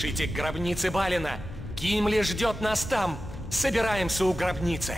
Спешите к гробнице Балина. Гимли ждет нас там. Собираемся у гробницы.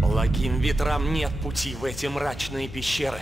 Благим ветрам нет пути в эти мрачные пещеры.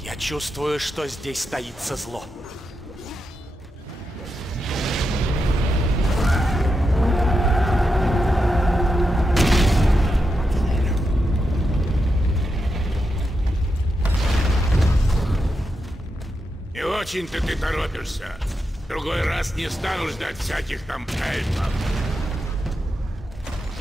Я чувствую, что здесь стоится зло. Очень-то ты торопишься. Другой раз не стану ждать всяких там эльфов.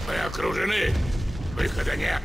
Мы окружены. Выхода нет.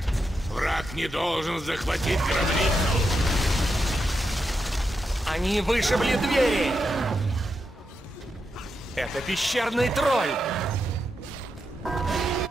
Враг не должен захватить гробницу. Они вышибли двери! Это пещерный тролль!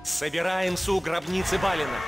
Собираемся у гробницы Балина.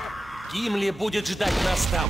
Гимли будет ждать нас там.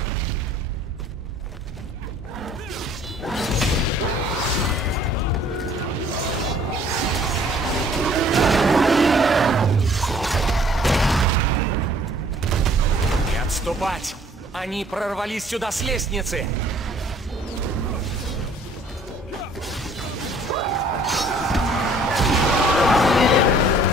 Отступать! Они прорвались сюда с лестницы!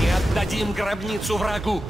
Не отдадим гробницу врагу!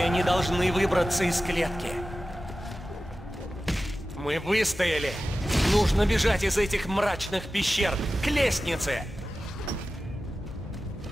Тролли не должны выбраться из клетки. Мы выстояли. Нужно бежать из этих мрачных пещер к лестнице.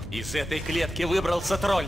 Из этой клетки выбрался тролль.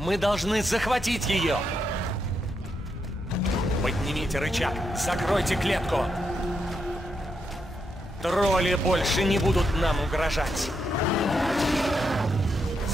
Мы должны захватить ее. Поднимите рычаг, закройте клетку. Тролли больше не будут нам угрожать.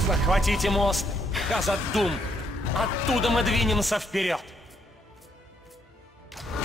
Захватите мост, Хазаддум. Оттуда мы двинемся вперед.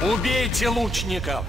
Убейте лучников.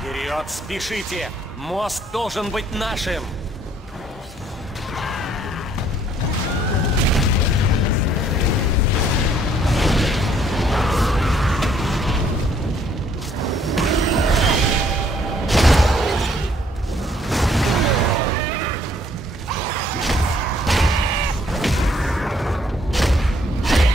Вперед, спешите. Мост должен быть нашим.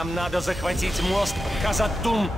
Нам надо захватить мост Хазатум.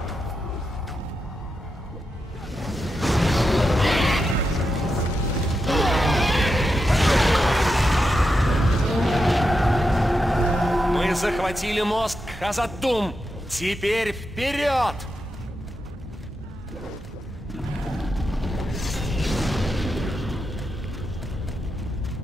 Мы захватили мост Хазатум. Теперь вперед!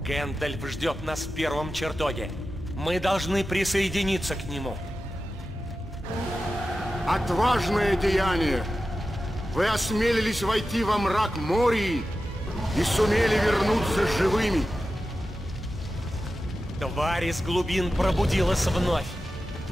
Гэндальф ждет нас в первом чертоге. Мы должны присоединиться к нему. Отважное деяние! Вы осмелились войти во мрак Мории и сумели вернуться живыми. Тварь из глубин пробудилась вновь.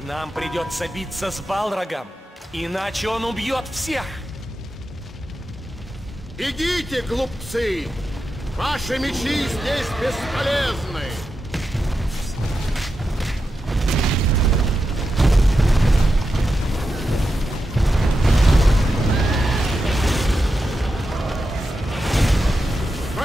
Нам придется биться с Балрогом, иначе он убьет всех. Бегите, глупцы! Ваши мечи здесь бесполезны!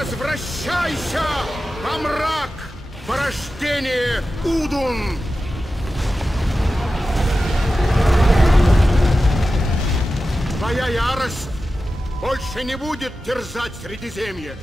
Возвращайся во мрак, порождение Удун! Твоя ярость больше не будет терзать Средиземье.